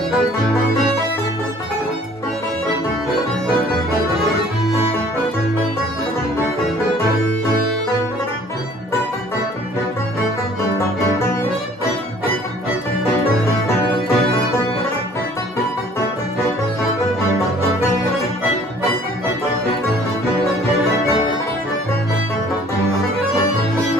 Música